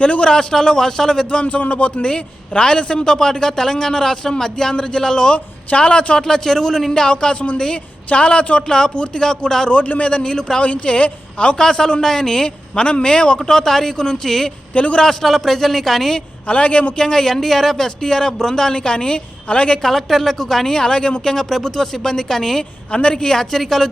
తెలుగు రాష్ట్రాల్లో వర్షాల విధ్వంసం ఉండబోతుంది. రాయలసీమతో పాటుగా తెలంగాణ రాష్ట్రం మధ్యాంధ్ర జిల్లాలో చాలా చోట్ల చెరువులు నిండే అవకాశం ఉంది. చాలా చోట్ల పూర్తిగా కూడా రోడ్ల మీద నీళ్ళు ప్రవహించే అవకాశాలు ఉన్నాయని మనం మే ఒకటో తారీఖు నుంచి తెలుగు రాష్ట్రాల ప్రజల్ని కానీ అలాగే ముఖ్యంగా ఎన్డీఆర్ఎఫ్ ఎస్డీఆర్ఎఫ్ బృందాలని కానీ అలాగే కలెక్టర్లకు కానీ అలాగే ముఖ్యంగా ప్రభుత్వ సిబ్బందికి కానీ అందరికీ హెచ్చరికలు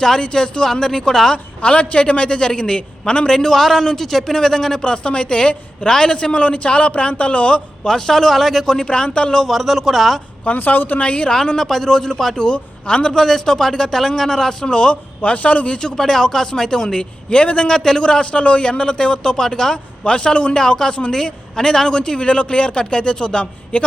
జారీ చేస్తూ అందరినీ కూడా అలర్ట్ చేయడం అయితే జరిగింది. మనం రెండు వారాల నుంచి చెప్పిన విధంగానే ప్రస్తుతం అయితే రాయలసీమలోని చాలా ప్రాంతాల్లో వర్షాలు అలాగే కొన్ని ప్రాంతాల్లో వరదలు కూడా కొనసాగుతున్నాయి. రానున్న పది రోజుల పాటు ఆంధ్రప్రదేశ్తో పాటుగా తెలంగాణ రాష్ట్రంలో వర్షాలు వీచుకుపడే అవకాశం అయితే ఉంది. ఏ విధంగా తెలుగు రాష్ట్రాల్లో ఎండల తీవ్రతతో పాటుగా వర్షాలు ఉండే అవకాశం ఉంది అనే దాని గురించి వీడియోలో క్లియర్ కట్గా అయితే చూద్దాం. ఇక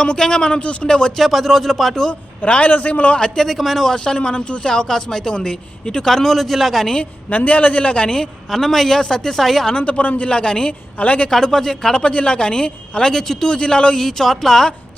ముఖ్యంగా మనం చూసుకుంటే వచ్చే పది రోజుల పాటు రాయలసీమలో అత్యధికమైన వర్షాలు మనం చూసే అవకాశం అయితే ఉంది. ఇటు కర్నూలు జిల్లా కానీ నంద్యాల జిల్లా కానీ అన్నమయ్య సత్యసాయి అనంతపురం జిల్లా కానీ అలాగే కడప జి- కడప జిల్లా కానీ అలాగే చిత్తూరు జిల్లాలో ఈ చోట్ల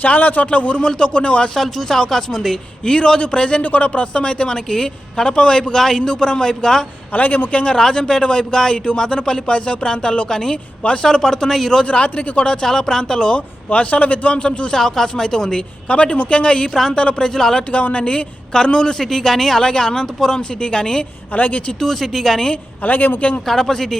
చాలా చోట్ల ఉరుములతో కూడిన వర్షాలు చూసే అవకాశం ఉంది. ఈ రోజు ప్రజెంట్ కూడా ప్రస్తుతం అయితే మనకి కడప వైపుగా హిందూపురం వైపుగా అలాగే ముఖ్యంగా రాజంపేట వైపుగా ఇటు మదనపల్లి పరిసర ప్రాంతాల్లో కానీ వర్షాలు పడుతున్నాయి. ఈ రోజు రాత్రికి కూడా చాలా ప్రాంతాల్లో వర్షాల విధ్వంసం చూసే అవకాశం అయితే ఉంది. కాబట్టి ముఖ్యంగా ఈ ప్రాంతాల ప్రజలు అలర్ట్గా ఉండండి. కర్నూలు సిటీ కానీ అలాగే అనంతపురం సిటీ కానీ అలాగే చిత్తూరు సిటీ కానీ అలాగే ముఖ్యంగా కడప సిటీ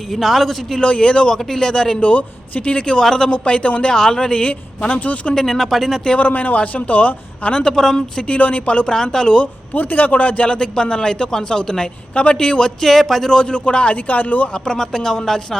ఈ నాలుగు సిటీల్లో ఏదో ఒకటి లేదా రెండు సిటీలకి వరద ముప్పు అయితే ఉంది. ఆల్రెడీ మనం చూసుకుంటే నిన్న పడిన తీవ్రమైన వర్షంతో అనంతపురం సిటీలోని పలు ప్రాంతాలు పూర్తిగా కూడా జల దిగ్బంధనలు అయితే కొనసాగుతున్నాయి. కాబట్టి వచ్చే పది రోజులు కూడా అధికారులు అప్రమత్తంగా ఉండాల్సిన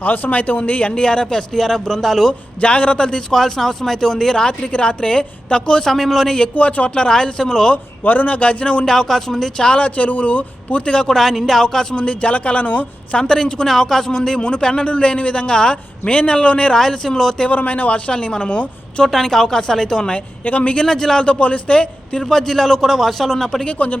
అవసరం అయితే ఉంది. ఎన్డీఆర్ఎఫ్ ఎస్డీఆర్ఎఫ్ బృందాలు జాగ్రత్తలు తీసుకోవాల్సిన అవసరం అయితే ఉంది. రాత్రికి రాత్రే తక్కువ సమయంలోనే ఎక్కువ చోట్ల రాయలసీమలో వరుణ గర్జన ఉండే అవకాశం ఉంది. చాలా చెరువులు పూర్తిగా కూడా నిండే అవకాశం ఉంది. జలకలను సంతరించుకునే అవకాశం ఉంది. మునుపెన్నడూ లేని విధంగా మే నెలలోనే రాయలసీమలో తీవ్రమైన వర్షాలని మనము చూడటానికి అవకాశాలు అయితే ఉన్నాయి. ఇక మిగిలిన జిల్లాలతో పోలిస్తే తిరుపతి జిల్లాలో కూడా వర్షాలు ఉన్నప్పటికీ కొంచెం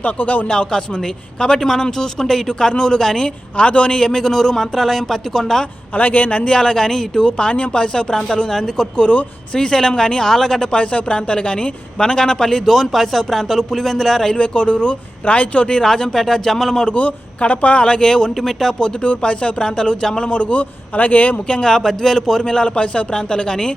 తక్కువగా ఉండే అవకాశం ఉంది. కాబట్టి మనం చూసుకుంటే ఇటు కర్నూలు కానీ ఆదోని ఎమ్మిగనూరు మంత్రాలయం పత్తికొండ అలాగే నంద్యాల కానీ ఇటు పాణ్యం పరిసర ప్రాంతాలు నందికొట్కూరు శ్రీశైలం కానీ ఆలగడ్డ పరిసర ప్రాంతాలు కానీ బనగానపల్లి దోన్ పరిసర ప్రాంతాలు పులివెందుల రైల్వే కోడూరు రాయచోటి రాజంపేట జమ్మలమడుగు కడప అలాగే ఒంటిమిట్ట పొద్దుటూరు పరిసర ప్రాంతాలు జమ్మలమడుగు అలాగే ముఖ్యంగా బద్వేలు పోర్మిలాల పరిసర ప్రాంతాలు కానీ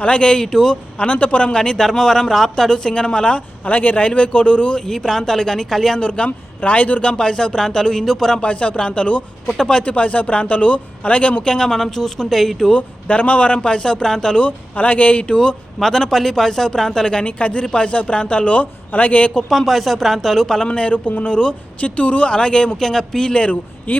అలాగే ఇటు అనంతపురం కానీ ధర్మవరం రాప్తాడు సింగనమల అలాగే రైల్వే కోడూరు ఈ ప్రాంతాలు కానీ కళ్యాణదుర్గం రాయదుర్గం పరిసర ప్రాంతాలు హిందూపురం పరిసర ప్రాంతాలు పుట్టపర్తి పరిసర ప్రాంతాలు అలాగే ముఖ్యంగా మనం చూసుకుంటే ఇటు ధర్మవరం పరిసర ప్రాంతాలు అలాగే ఇటు మదనపల్లి పరిసర ప్రాంతాలు కానీ కదిరి పరిసర ప్రాంతాల్లో అలాగే కుప్పం పరిసర ప్రాంతాలు పలమనేరు పుంగనూరు చిత్తూరు అలాగే ముఖ్యంగా పీలేరు. ఈ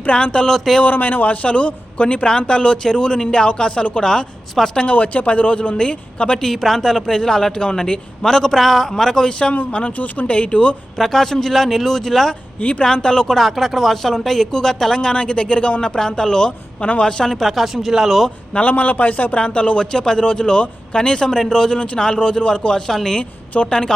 ప్రాంతాల్లో తీవ్రమైన వర్షాలు కొన్ని ప్రాంతాల్లో చెరువులు నిండే అవకాశాలు కూడా స్పష్టంగా వచ్చే పది రోజులు ఉంది. కాబట్టి ఈ ప్రాంతాల ప్రజలు అలర్ట్గా ఉండండి. మరొక ప్రా మరొక విషయం మనం చూసుకుంటే ఇటు ప్రకాశం జిల్లా నెల్లూరు జిల్లా ఈ ప్రాంతాల్లో కూడా అక్కడక్కడ వర్షాలు ఉంటాయి. ఎక్కువగా తెలంగాణకి దగ్గరగా ఉన్న ప్రాంతాల్లో మనం వర్షాలని ప్రకాశం జిల్లాలో నల్లమల్ల పైసా ప్రాంతాల్లో వచ్చే పది రోజుల్లో కనీసం రెండు రోజుల నుంచి నాలుగు రోజుల వరకు వర్షాలని చూడటానికి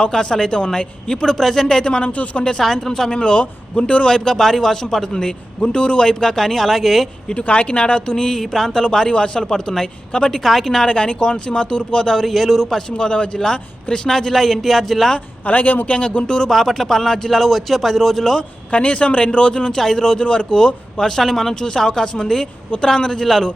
అవకాశాలు అయితే ఉన్నాయి. ఇప్పుడు ప్రజెంట్ అయితే మనం చూసుకుంటే సాయంత్రం సమయంలో గుంటూరు వైపుగా భారీ వర్షం పడుతుంది. గుంటూరు వైపుగా కానీ అలాగే ఇటు కాకినాడ తుని ఈ ప్రాంతాల్లో భారీ వర్షాలు పడుతున్నాయి. కాబట్టి కాకినాడ కానీ కోనసీమ తూర్పుగోదావరి ఏలూరు పశ్చిమ గోదావరి జిల్లా కృష్ణా జిల్లా ఎన్టీఆర్ జిల్లా అలాగే ముఖ్యంగా గుంటూరు బాపట్ల పల్నాడు జిల్లాలో వచ్చే పది రోజుల్లో కనీసం రెండు రోజుల నుంచి ఐదు రోజుల వరకు వర్షాలు మనం చూసే అవకాశం ఉంది. ఉత్తరాంధ్ర జిల్లాలు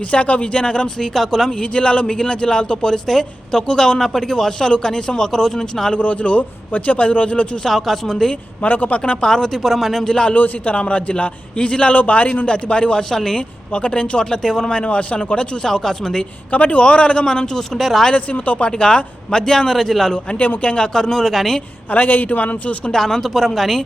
విశాఖ విజయనగరం శ్రీకాకుళం ఈ జిల్లాలో మిగిలిన జిల్లాలతో పోలిస్తే తక్కువగా ఉన్నప్పటికీ వర్షాలు కనీసం ఒక రోజు నుంచి నాలుగు రోజులు వచ్చే పది రోజుల్లో చూసే అవకాశం ఉంది. మరొక పక్కన పార్వతీపురం అన్యం జిల్లా అల్లూరు సీతారామరాజు జిల్లా. ఈ జిల్లాలో భారీ నుండి అతి భారీ వర్షాలని ఒకటి రెండు చోట్ల తీవ్రమైన వర్షాలను కూడా చూసే అవకాశం ఉంది. కాబట్టి ఓవరాల్గా మనం చూసుకుంటే రాయలసీమతో పాటుగా మధ్యాంధ్ర జిల్లాలు అంటే ముఖ్యంగా కర్నూలు కానీ అలాగే ఇటు మనం చూసుకుంటే అనంతపురం కానీ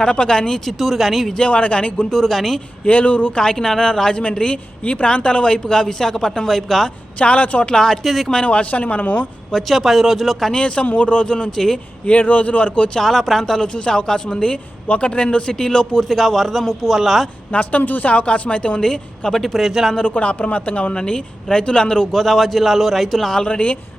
కడప కానీ చిత్తూరు కానీ విజయవాడ కానీ గుంటూరు కానీ ఏలూరు కాకినాడ రాజమండ్రి ఈ ప్రాంతాల వైపుగా విశాఖపట్నం వైపుగా చాలా చోట్ల అత్యధికమైన వర్షాలు మనము వచ్చే పది రోజుల్లో కనీసం మూడు రోజుల నుంచి ఏడు రోజుల వరకు చాలా ప్రాంతాల్లో చూసే అవకాశం ఉంది. ఒకటి రెండు సిటీల్లో పూర్తిగా వరద ముప్పు వల్ల నష్టం చూసే అవకాశం అయితే ఉంది. కాబట్టి ప్రజలందరూ కూడా అప్రమత్తంగా ఉండండి. రైతులందరూ గోదావరి జిల్లాలో రైతులను ఆల్రెడీ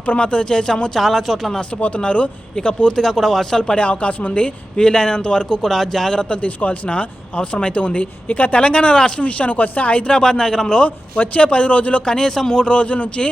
అప్రమత్తం చేశాము. చాలా చోట్ల నష్టపోతున్నారు. ఇక పూర్తిగా కూడా వర్షాలు పడే అవకాశం ఉంది. వీలైనంత వరకు కూడా జాగ్రత్తలు తీసుకోవాల్సిన అవసరమైతే ఉంది. ఇక తెలంగాణ రాష్ట్రం విషయానికి వస్తే హైదరాబాద్ నగరంలో వచ్చే పది రోజులు కనీసం మూడు రోజుల నుంచి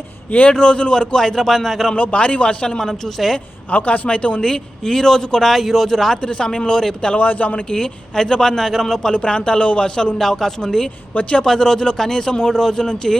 ఏడు రోజుల వరకు హైదరాబాద్ నగరంలో భారీ వర్షాలు మనం చూసే అవకాశం అయితే ఉంది. ఈ రోజు కూడా ఈ రోజు రాత్రి సమయంలో రేపు తెల్లవారుజామునకి హైదరాబాద్ నగరంలో పలు ప్రాంతాల్లో వర్షాలు ఉండే అవకాశం ఉంది. వచ్చే పది రోజులు కనీసం మూడు రోజుల నుంచి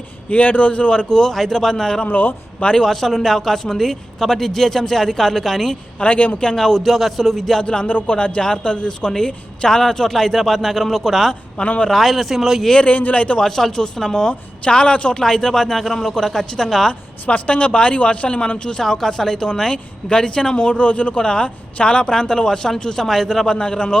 ఏడు రోజుల వరకు హైదరాబాద్ నగరంలో భారీ వర్షాలు ఉండే అవకాశం ఉంది. కాబట్టి జిహెచ్ఎంసీ అధికారులు కానీ అలాగే ముఖ్యంగా ఉద్యోగస్తులు విద్యార్థులు అందరూ కూడా జాగ్రత్తలు తీసుకోండి. చాలా చోట్ల హైదరాబాద్ నగరంలో కూడా మనం రాయలసీమలో ఏ రేంజ్లో అయితే వర్షాలు చూస్తున్నామో చాలా చోట్ల హైదరాబాద్ నగరంలో కూడా ఖచ్చితంగా స్పష్టంగా భారీ వర్షాలని మనం చూసే అవకాశాలు అయితే ఉన్నాయి. గడిచి గడిచిన మూడు రోజులు కూడా చాలా ప్రాంతాలు వర్షాలు చూసాం. హైదరాబాద్ నగరంలో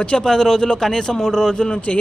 వచ్చే పది రోజుల్లో కనీసం మూడు రోజుల నుంచి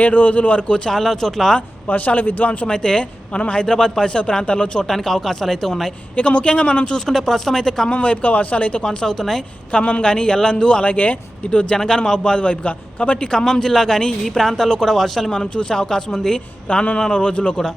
ఏడు రోజుల వరకు చాలా చోట్ల వర్షాలు విధ్వంసం అయితే మనం హైదరాబాద్ పరిసర ప్రాంతాల్లో చూడటానికి అవకాశాలు అయితే ఉన్నాయి. ఇక ముఖ్యంగా మనం చూసుకుంటే ప్రస్తుతం అయితే ఖమ్మం వైపుగా వర్షాలు అయితే కొనసాగుతున్నాయి. ఖమ్మం కానీ ఎల్లందు అలాగే ఇటు జనగాన మహబాద్ వైపుగా. కాబట్టి ఖమ్మం జిల్లా కానీ ఈ ప్రాంతాల్లో కూడా వర్షాలు మనం చూసే అవకాశం ఉంది రానున్న రోజుల్లో కూడా.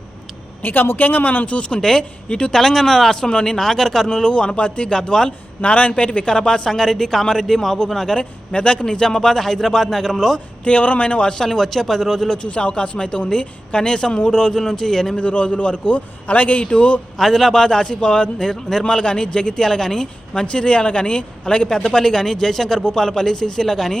ఇక ముఖ్యంగా మనం చూసుకుంటే ఇటు తెలంగాణ రాష్ట్రంలోని నాగర్ కర్నూలు వనపర్తి గద్వాల్ నారాయణపేట వికారాబాద్ సంగారెడ్డి కామారెడ్డి మహబూబ్ నగర్ మెదక్ నిజామాబాద్ హైదరాబాద్ నగరంలో తీవ్రమైన వర్షాలను వచ్చే పది రోజుల్లో చూసే అవకాశం అయితే ఉంది. కనీసం మూడు రోజుల నుంచి ఎనిమిది రోజుల వరకు. అలాగే ఇటు ఆదిలాబాద్ ఆసిఫాబాద్ నిర్ నిర్మల్ కానీ జగిత్యాల కానీ మంచిర్యాల కానీ అలాగే పెద్దపల్లి కానీ జయశంకర్ భూపాలపల్లి సిరిసిల్ల కానీ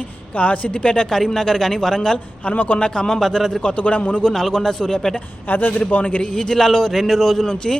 సిద్దిపేట కరీంనగర్ కానీ వరంగల్ హనుమకొండ ఖమ్మం భద్రాద్రి కొత్తగూడెం మునుగు నల్గొండ సూర్యాపేట యాదాద్రి భువనగిరి ఈ జిల్లాలో రెండు రోజుల నుంచి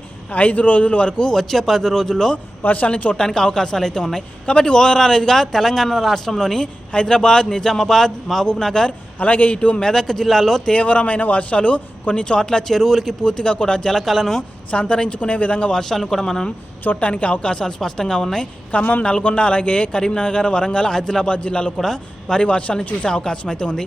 ఐదు రోజుల వరకు వచ్చే పది రోజుల్లో వర్షాలను చూడటానికి అవకాశం అవకాశాలు అయితే ఉన్నాయి. కాబట్టి ఓవరాల్గా తెలంగాణ రాష్ట్రంలోని హైదరాబాద్ నిజామాబాద్ మహబూబ్ నగర్ అలాగే ఇటు మెదక్ జిల్లాలో తీవ్రమైన వర్షాలు కొన్ని చోట్ల చెరువులకి పూర్తిగా కూడా జలకలను సంతరించుకునే విధంగా వర్షాలను కూడా మనం చూడటానికి అవకాశాలు స్పష్టంగా ఉన్నాయి. ఖమ్మం నల్గొండ అలాగే కరీంనగర్ వరంగల్ ఆదిలాబాద్ జిల్లాలో కూడా భారీ వర్షాలను చూసే అవకాశం అయితే ఉంది.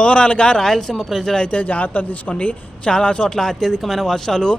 ఓవరాల్గా రాయలసీమ ప్రజలు అయితే జాగ్రత్తలు తీసుకోండి. చాలా చోట్ల అత్యధికమైన వర్షాలు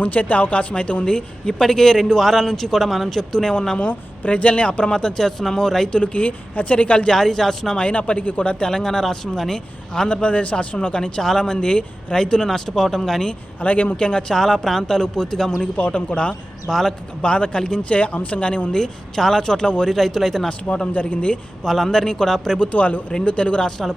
ముంచెత్తే అవకాశం అయితే ఉంది. ఇప్పటికే రెండు వారాల నుంచి కూడా మనం చెప్తూనే ఉన్నాము ప్రజల్ని అప్రమత్తం చేస్తున్నాము రైతులకి హెచ్చరికలు జారీ చేస్తున్నాం అయినప్పటికీ కూడా తెలంగాణ రాష్ట్రం కానీ ఆంధ్రప్రదేశ్ రాష్ట్రంలో కానీ చాలామంది రైతులు నష్టపోవటం కానీ అలాగే ముఖ్యంగా చాలా ప్రాంతాలు పూర్తిగా మునిగిపోవటం కూడా బాధ బాధ కలిగించే అంశంగానే ఉంది. చాలా చోట్ల వరి రైతులు అయితే నష్టపోవడం జరిగింది. వాళ్ళందరినీ కూడా ప్రభుత్వాలు రెండు తెలుగు రాష్ట్రాల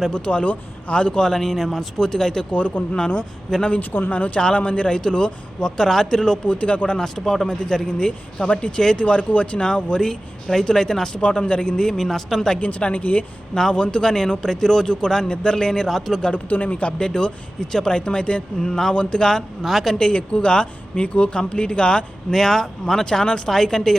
ప్రభుత్వాలు ఆదుకోవాలని నేను మనస్ఫూర్తిగా అయితే కోరుకుంటున్నాను విన్నవించుకుంటున్నాను. చాలామంది రైతులు ఒక్క రాత్రిలో పూర్తిగా కూడా నష్టపోవడం అయితే జరిగింది. కాబట్టి చేతి వరకు వచ్చిన వరి రైతులు అయితే నష్టపోవడం జరిగింది. మీ నష్టం తగ్గించడానికి నా వంతుగా నేను ప్రతిరోజు కూడా నిద్ర నిద్రలేని రాత్రులు గడుపుతూనే మీకు అప్డేట్ ఇచ్చే ప్రయత్నం అయితే నా వంతుగా నాకంటే ఎక్కువగా మీకు కంప్లీట్గా నే మన ఛానల్ స్థాయి కంటే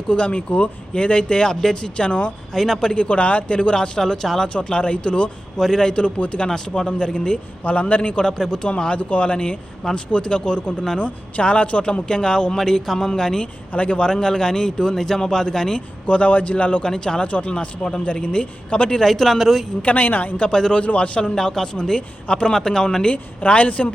ఎక్కువగా మీకు ఏదైతే అప్డేట్స్ ఇచ్చానో అయినప్పటికీ కూడా తెలుగు రాష్ట్రాల్లో చాలా చోట్ల రైతులు వరి రైతులు పూర్తిగా నష్టపోవడం జరిగింది. వాళ్ళందరినీ కూడా ప్రభుత్వం ఆదుకోవాలని మనస్ఫూర్తిగా కోరుకుంటున్నాను. చాలా చోట్ల ముఖ్యంగా ఉమ్మడి ఖమ్మం కానీ అలాగే వరంగల్ కానీ ఇటు నిజామాబాద్ కానీ గోదావరి జిల్లాలో కానీ చాలా చోట్ల నష్టపోవడం జరిగింది. కాబట్టి రైతులందరూ ఇంకనైనా ఇంకా పది రోజులు వర్షాలు ఉండే అవకాశం ఉంది. అప్రమత్తంగా ఉండండి. రాయలసీమ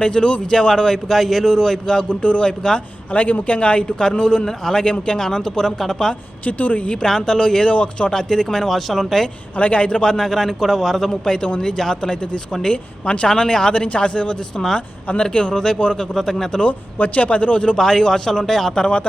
ప్రజలు విజయవాడ వైపుగా ఏలూరు వైపుగా గుంటూరు వైపుగా అలాగే ముఖ్యంగా ఇటు కర్నూలు అలాగే ముఖ్యంగా అనంతపురం కడప చిత్తూరు ఈ ప్రాంతాల్లో ఏదో ఒక చోట అత్యధికమైన వర్షాలు ఉంటాయి. అలాగే హైదరాబాద్ నగరానికి కూడా వరద ముప్పు అయితే ఉంది. జాగ్రత్తలు అయితే తీసుకోండి. మన ఛానల్ని ఆదరించి ఆశీర్వదిస్తున్న అందరికీ హృదయపూర్వక కృతజ్ఞతలు. వచ్చే పది రోజులు భారీ వర్షాలు ఉంటాయి. ఆ తర్వాత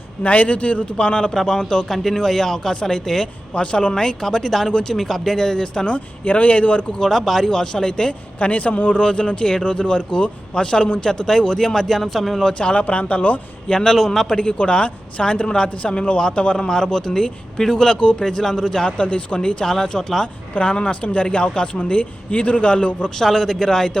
నైరుతి ఋతుపవనాల ప్రభావంతో కంటిన్యూ అయ్యే అవకాశాలు అయితే వర్షాలు ఉన్నాయి. కాబట్టి దాని గురించి మీకు అప్డేట్ చేస్తాను. ఇరవై ఐదు వరకు కూడా భారీ వర్షాలు అయితే కనీసం మూడు రోజుల నుంచి ఏడు రోజుల వరకు వర్షాలు ముంచెత్తుతాయి. ఉదయం మధ్యాహ్నం సమయంలో చాలా ప్రాంతాల్లో ఎండలు ఉన్నప్పటికీ కూడా సాయంత్రం రాత్రి సమయంలో వాతావరణం మారబోతుంది. పిడుగులకు ప్రజలందరూ జాగ్రత్తలు తీసుకోండి. చాలా చోట్ల ప్రాణ నష్టం జరిగే అవకాశం ఉంది. ఈదురుగాళ్ళు వృక్షాల దగ్గర అయితే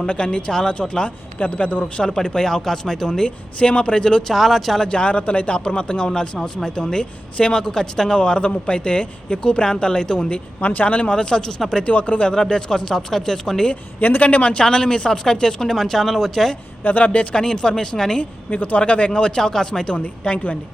ఉండకండి. చాలా చోట్ల పెద్ద పెద్ద వృక్షాలు పడిపోయే అవకాశం అయితే ఉంది. సీమ ప్రజలు చాలా చాలా జాగ్రత్తలు అయితే అప్రమత్తంగా ఉండాల్సిన అవసరం అయితే ఉంది. సీమకు ఖచ్చితంగా వరద ముప్పు అయితే ఎక్కువ ప్రాంతాల్లో అయితే ఉంది. మన ఛానల్ని మొదటిసారి చూసిన ప్రతి ఒక్కరూ వెదర్ అప్డేట్స్ కోసం సబ్స్క్రైబ్ చేసుకోండి. ఎందుకంటే మన ఛానల్ని మీరు సబ్స్క్రైబ్ చేసుకుంటే మన ఛానల్ వచ్చే వెదర్ అప్డేట్స్ కానీ ఇన్ఫర్మేషన్ కానీ మీకు త్వరగా వేగంగా వచ్చే అవకాశం అయితే ఉంది. థ్యాంక్ యూ అండి.